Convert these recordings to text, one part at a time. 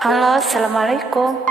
Halo, Assalamualaikum.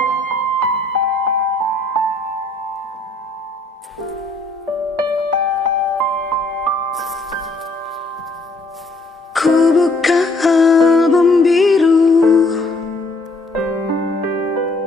Ku buka album biru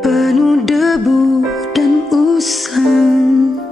Penuh debu dan usang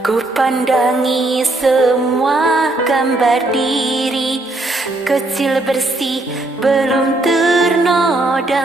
Ku pandangi semua gambar diri Kecil bersih belum ternoda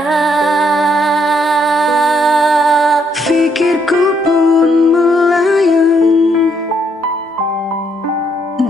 Fikirku pun melayang.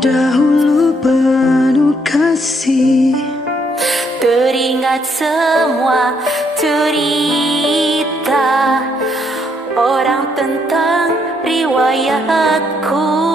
Dahulu penuh kasih. Teringat semua cerita Orang tentang riwayatku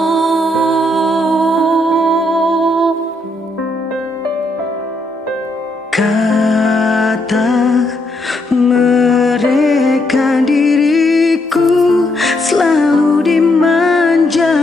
mereka diriku selalu dimanja.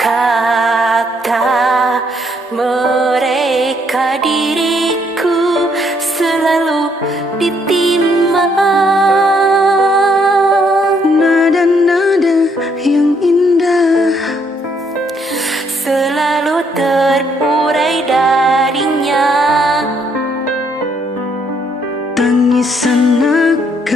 Kata mereka diriku selalu ditimbang Nada-nada yang indah. Selalu terurai darinya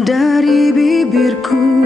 dari bibirku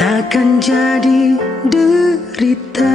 Takkan jadi deritanya.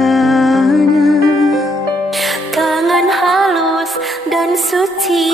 Tangan halus dan suci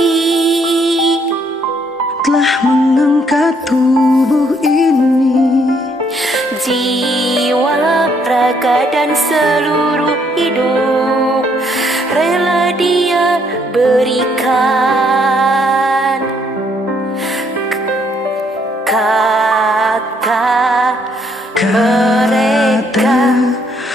Telah mengangkat tubuh ini. Jiwa, raga dan seluruh hidup Rela dia berikan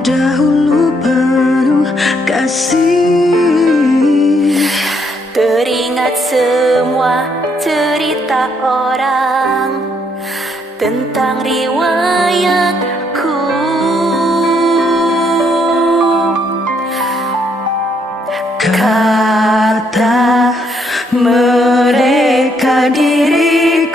Dahulu penuh kasih. Teringat semua cerita orang Tentang riwayatku. Kata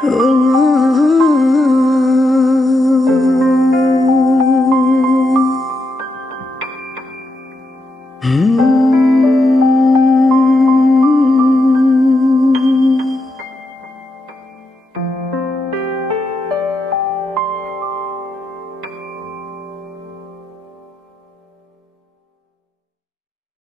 Oh.